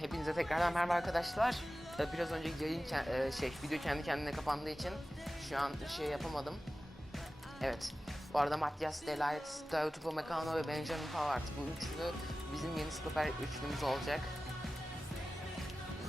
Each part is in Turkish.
Hepinize tekrardan merhaba arkadaşlar. Ee, Biraz önce yayın e, şey video kendi kendine kapandığı için şu an şey yapamadım. Evet. Bu arada Matias Delight, Dayo Upamecano ve Benjamin Pavard bu üçlü bizim yeni stoper üçlümüz olacak.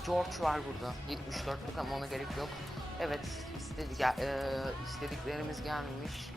George var burada. 74'lük ama ona gerek yok. Evet, istedik, e, istediklerimiz gelmiş.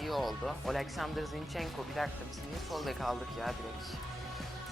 İyi oldu. Alexander Zinchenko bir dakika biz niye sol bek ya direkt.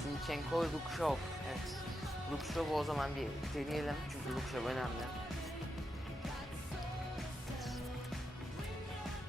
Zinchenko ve Lukşov. Evet. Lukşov'u o zaman bir deneyelim çünkü Lukşov önemli.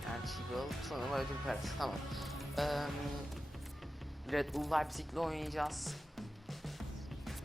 Ertuğrul, turnuva ödül parası. Tamam. Eee Red Bull Leipzig'le oynayacağız.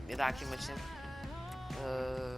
Bir dahaki maçın. Eee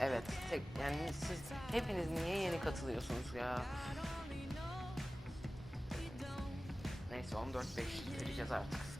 evet, tek yani siz hepiniz niye yeni katılıyorsunuz ya? Neyse 14-5 vereceğiz artık.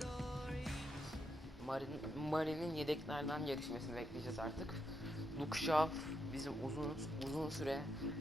Marin, Marin'in yedeklerden gelişmesini bekleyeceğiz artık. Lukşav bizim uzun uzun süre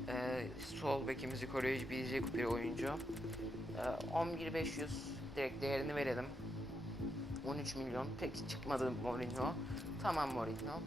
e, sol bekimizi koruyabilecek bir oyuncu. E, 11.500 direkt değerini verelim. 13 milyon pek çıkmadı Mourinho. Tamam Mourinho.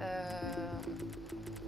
E,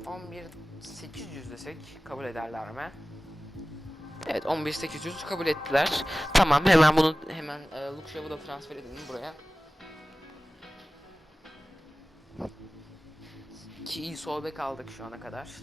11.800 desek kabul ederler mi? Evet 11.800 kabul ettiler. Tamam hemen bunu hemen e, Lukşav'ı da transfer edelim buraya. Ki iyi sol aldık şu ana kadar.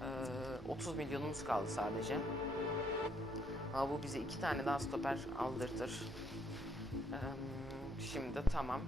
Ee, 30 milyonumuz kaldı sadece. Ama bu bize iki tane daha stoper aldırtır. Ee, şimdi tamam.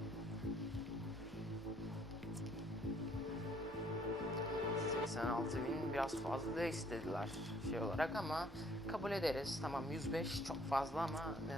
...86 bin biraz fazla istediler şey olarak ama kabul ederiz. Tamam 105 çok fazla ama e,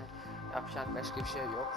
yapacak başka bir şey yok.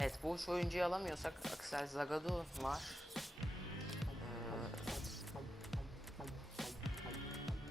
Evet bu üç oyuncuyu alamıyorsak Axel Zagadou var.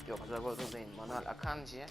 Ee, yok Zagadou değil Manuel Akanji.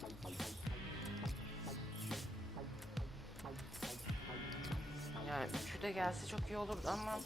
Yani üçü de gelse çok iyi olurdu ama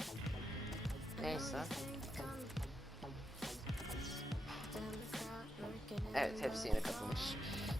neyse. Evet hepsi yeni katılmış.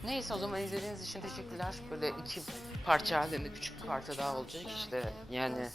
Neyse o zaman izlediğiniz için teşekkürler. Böyle iki parça halinde küçük bir parça daha olacak işte yani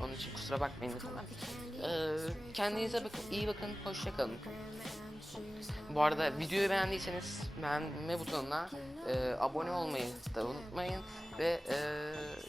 onun için kusura bakmayın lütfen. Ee, kendinize bakın, iyi bakın, hoşça kalın. Bu arada videoyu beğendiyseniz beğenme butonuna e, abone olmayı da unutmayın ve e,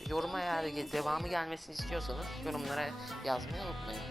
yoruma eğer devamı gelmesini istiyorsanız yorumlara yazmayı unutmayın.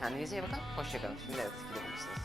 Kendinize iyi bakın, hoşça kalın. Şimdi evet gidebilirsiniz.